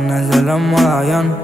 Ponérselo en modo avión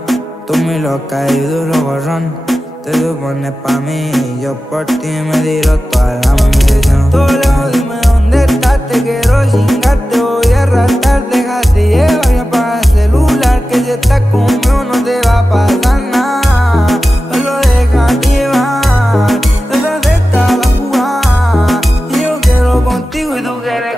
Tú mi loca y duro gorrón te supones pa' mí, yo por ti me tiro toda la munición. Todo lejos, dime dónde estás. Te quiero chingar, te voy a arrastrar. Déjate llevar y apaga el celular. Que si estás conmigo, no te va a pasar nada. Solo déjate llevar. Esa de esta la jugada. Y yo quiero contigo y tú quieres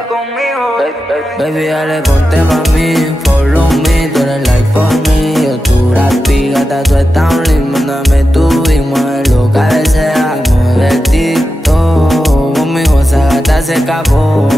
conmigo. Baby, dale, ponte pa' mí, follow me, tú eres like for me. Yo tu rapi, gata, tú estás only, mándame tu y mueve lo que desea. Mueve el TikTok, conmigo esa gata se escapó.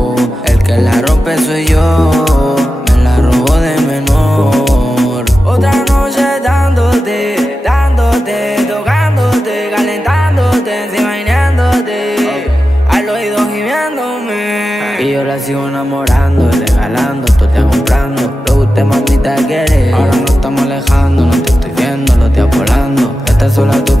El que la rompe soy yo, me la robo de menor. Otra noche dándote, dándote, tocándote, calentándote, encima bañándote. Al oído gimiéndome. Y yo la sigo enamorando, regalando, tú te comprando. Que mamita quiere. Ahora no estamos alejando, no te estoy viendo, lo estoy volando. Esta sola tú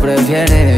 prefieres.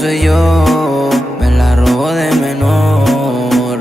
Soy yo, me la robo de menor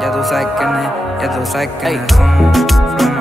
Ya tú sabes es, ya tú sabes es.